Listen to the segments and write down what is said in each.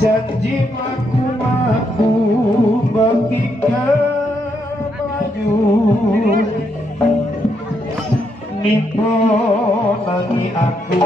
janji maku maku bagi maju. Nipo nangi aku.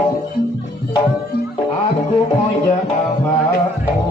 Aku mau ya amatmu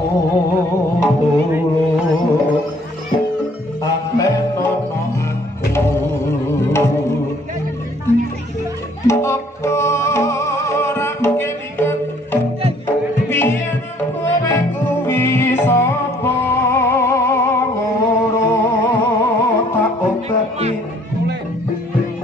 sakit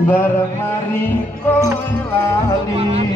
Barang mari lali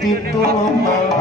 se toma.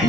Oh,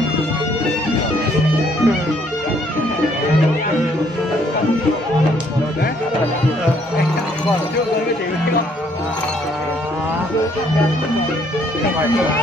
my God.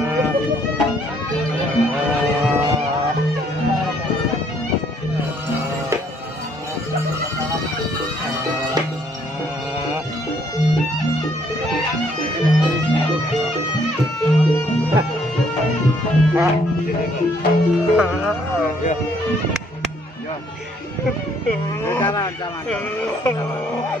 Yeah,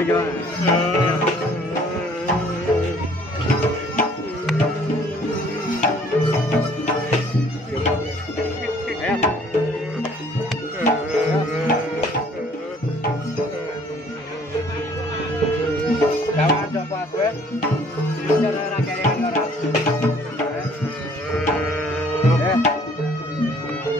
yeah.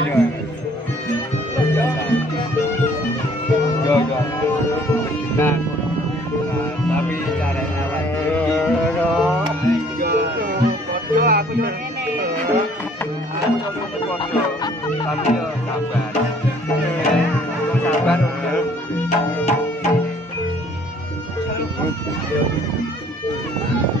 enjoy.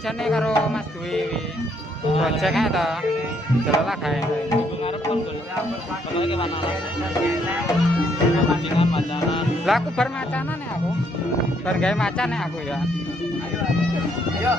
golek ketekan jane karo Mas Dwi wi. Project ae to. Delalah gawe. Lah aku bar macanan nek aku. Bar gawe macan nek aku ya. Ayo.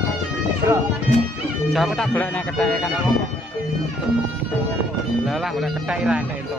Bro. Jamu tak golek nek keteke kan. Lah lah golek ketek ra entek itu.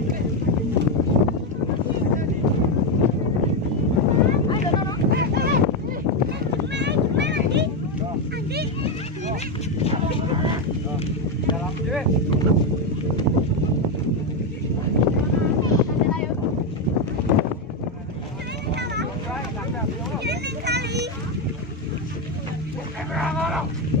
Ora